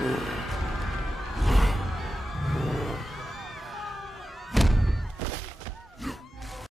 嗯。